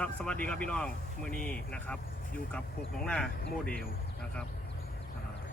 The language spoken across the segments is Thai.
ครับสวัสดีครับพี่น้องมือนี้นะครับ อยู่กับพวกน้องหน้าโมเดลนะครับ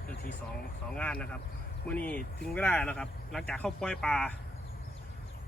เดือนที่สองสองงานนะครับมือนี้ถึงเวลาแล้วครับ หลังจากเข้าปล่อยปลา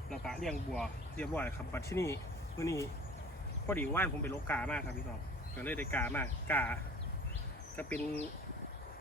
แล้วก็เลี้ยงบัวเรียบร้อยครับบัดที่นี่มือนี้พอดีว่านผมไปลกกามากครับพี่น้องก็เลยได้กามากกาจะเป็น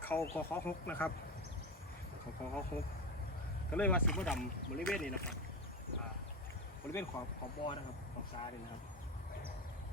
เขาคอข้อหกนะครับเขาคอข้อหกก็เลยว่าสีม่ดำบริเวณนี้นะครับบริเวณขอบขอบบ่อนะครับขอบซาเนี่ยนะครับ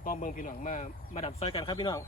ลองเบิ่งพี่น้องมามาดับไฟกันครับพี่น้อง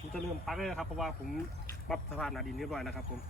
ผมจะเริ่มปักเลยนะครับเพราะว่าผมปรับสภาพหนาดินเรียบร้อยนะครับผม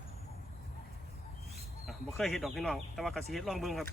อะบ่เคยเห็ดดอกพี่น้อง แต่ว่ากระสีเห็ดลองเบิ่งครับ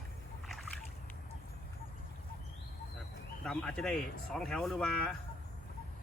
ดำอาจจะได้สองแถวหรือว่า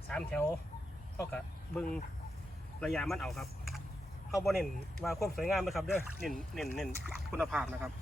สามแถวเท่ากับเบิ่งระยะมันเอาครับเข้าบ่เน้นว่าความสวยงามนะครับเด้อเน้นเน้นเน้นคุณภาพนะครับ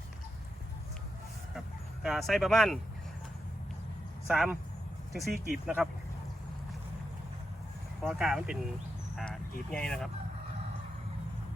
ครับใส่ประมาณสาม ถึงซี่กีบนะครับเพราะกามันเป็นอ่ากีบไงนะครับ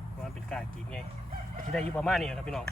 เพราะมันเป็นกากีบไงที่ได้อยู่ประมาณนี้นะครับพี่น้อง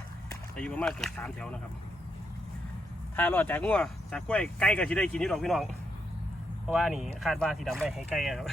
ได้อยู่ประมาณเกือบสามแถวนะครับ ถ้ารอดจากงัวจากกล้วยไก่ก็ที่ได้กินนี่ดอกพี่น้อง เพราะว่านี่คาดว่าสีดำไว้ให้ไก่ครับ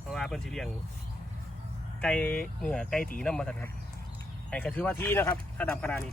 เพราะว่าเป็นสีเลี้ยงไก่เหนือไก่ตีน้ำมาสันครับไอ้ก็ถือว่าที่นะครับ ถ้าดำขนาดนี้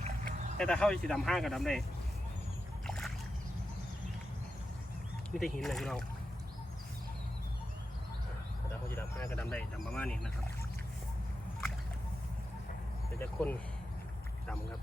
แต่ถ้าเข้าสีดำห้างกับดำได้ไม่ได้หินเลยพี่น้องแต่ถ้าเขาสีดำห้างกับดำได้ดำประมาณนี้นะครับเดี๋ยวจะคนดำครับ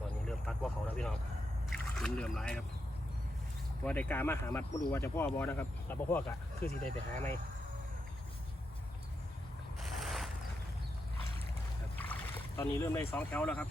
ตอนนี้เริ่มปักว่าเขาแล้วพี่น้องหินเริ่มร้ายครับ ว่าได้การมาหามัดไม่รู้ว่าจะพ่อบอนะครับเราพ่อกะคือสิได้ไปหาไหมครับตอนนี้เริ่มได้สองแถวแล้วครับ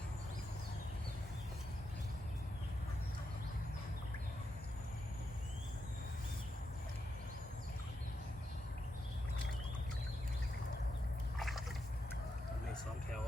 ได้สองแถว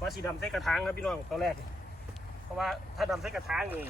ว่าสีดำใส่กระถางครับพี่น้องตอนแรก เพราะว่าถ้าดำใส่กระถางนี่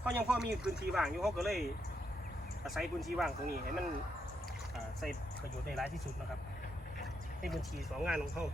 เขายังพอมีพื้นที่ว่างอยู่เขาก็เลยอาศัยพื้นที่ว่างตรงนี้ให้มันใส่ประโยชน์ได้หลายที่สุดนะครับให้พื้นที่สองงานของเขา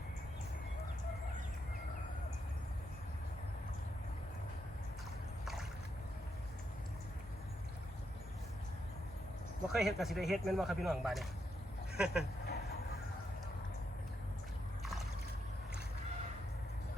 ว่าเคยเฮ็ดกับสิได้เฮ็ดแม่นว่าครับพี่น้องบ้าดเนี่ย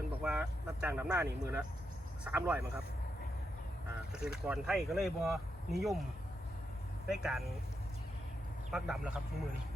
พิ่นบอกว่ารับจ้างดำหน้านี่มือละสามร้อยมั้งครับอ่าเกษตรกรไทยก็เลยบอนิยมในการปักดำแล้วครับทุกมือนี้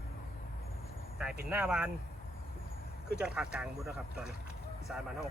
กลายเป็นหน้าบาน คือจังผากกลางหมดนะครับตอนนี้อีสานบ้านเฮา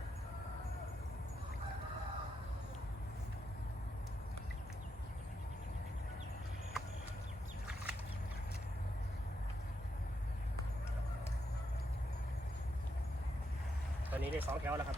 นี้ได้สองแถวแล้วครับ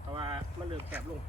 เพราะว่ามันเริ่มแคบลง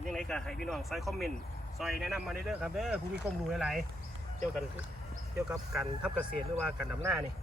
เป็นยังไงก็ให้พี่น้องซอยคอมเมนต์ซอยแนะนำมาได้เด้อครับเด้อผู้มีความรู้หลายๆเกี่ยวกันเกี่ยวกับการทับเกษตรหรือว่าการดำหน้านี่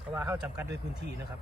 เพราะว่าเข้าจำกัดด้วยพื้นที่นะครับ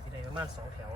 ที่ได้ประมาณสองแถว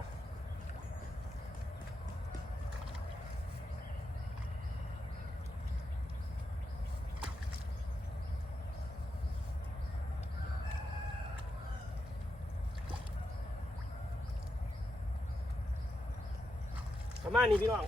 ประมาณนี้พี่น้อง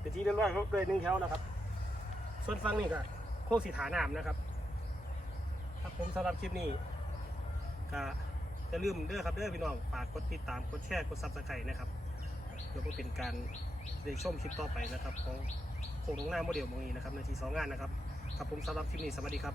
เป็นที่เรียบร้อยครับเลยหนึ่งแถวนะครับ ส่วนฟังนี่ก็โค้งสีฐาน้ำนะครับครับผมสำหรับคลิปนี้ก็จะลืมเด้อครับเด้อพี่น้องฝากกดติดตามกดแชร์กดซับสไครต์นะครับเพื่อเป็นการได้ชมคลิปต่อไปนะครับ ของโครงหน้าโมเดลมองนี้นะครับในทีสองงานนะครับครับผมสำหรับคลิปนี้สวัสดีครับ